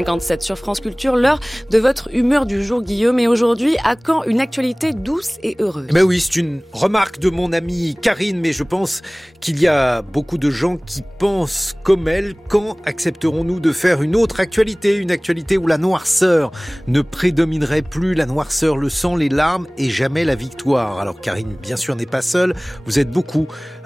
57 sur France Culture, l'heure de votre humeur du jour, Guillaume. Et aujourd'hui, à quand une actualité douce et heureuse? Mais oui, c'est une remarque de mon amie Karine, mais je pense qu'il y a beaucoup de gens qui pensent comme elle. Quand accepterons-nous de faire une autre actualité? Une actualité où la noirceur ne prédominerait plus, la noirceur, le sang, les larmes et jamais la victoire. Alors Karine, bien sûr, n'est pas seule. Vous êtes beaucoup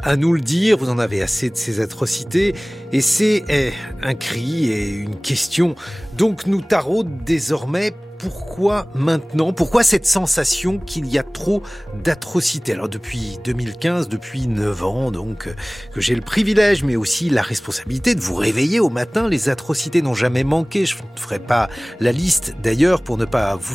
à nous le dire. Vous en avez assez de ces atrocités. Et c'est eh, un cri et une question donc nous taraude désormais pourquoi maintenant Pourquoi cette sensation qu'il y a trop d'atrocités Alors depuis 2015, depuis 9 ans, donc que j'ai le privilège, mais aussi la responsabilité de vous réveiller au matin. Les atrocités n'ont jamais manqué. Je ne ferai pas la liste d'ailleurs pour ne pas vous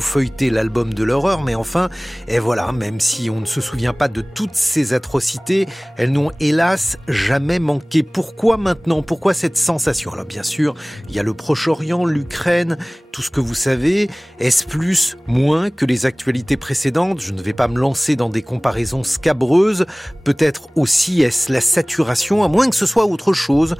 feuilleter l'album de l'horreur, mais enfin, et voilà, même si on ne se souvient pas de toutes ces atrocités, elles n'ont hélas jamais manqué. Pourquoi maintenant? Pourquoi cette sensation? Alors bien sûr, il y a le Proche-Orient, l'Ukraine, tout ce que vous savez. Est-ce plus, moins que les actualités précédentes? Je ne vais pas me lancer dans des comparaisons scabreuses. Peut-être aussi est-ce la saturation, à moins que ce soit autre chose.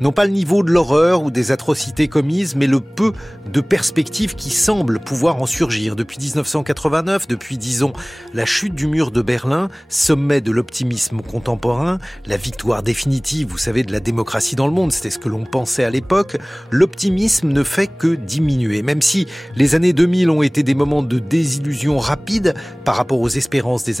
Non pas le niveau de l'horreur ou des atrocités commises, mais le peu de perspectives qui semblent pouvoir en surgir. Depuis 1989, depuis disons la chute du mur de Berlin, sommet de l'optimisme contemporain, la victoire définitive, vous savez, de la démocratie dans le monde, c'était ce que l'on pensait à l'époque, l'optimisme ne fait que diminuer. Même si les années 2000 ont été des moments de désillusion rapide par rapport aux espérances des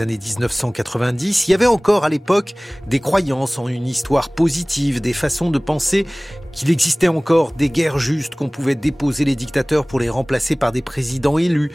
années 1990. Il y avait encore à l'époque des croyances en une histoire positive, des façons de penser qu'il existait encore des guerres justes, qu'on pouvait déposer les dictateurs pour les remplacer par des présidents élus,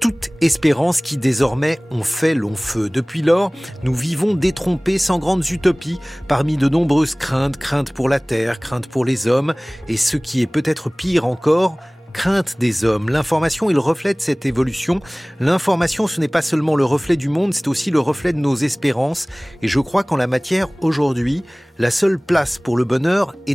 toute espérance qui désormais ont fait long feu. Depuis lors, nous vivons détrompés sans grandes utopies, parmi de nombreuses craintes, craintes pour la terre, craintes pour les hommes, et ce qui est peut-être pire encore, crainte des hommes. L'information, il reflète cette évolution. L'information, ce n'est pas seulement le reflet du monde, c'est aussi le reflet de nos espérances. Et je crois qu'en la matière, aujourd'hui, la seule place pour le bonheur est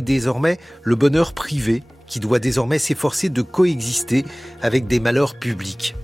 désormais le bonheur privé, qui doit désormais s'efforcer de coexister avec des malheurs publics.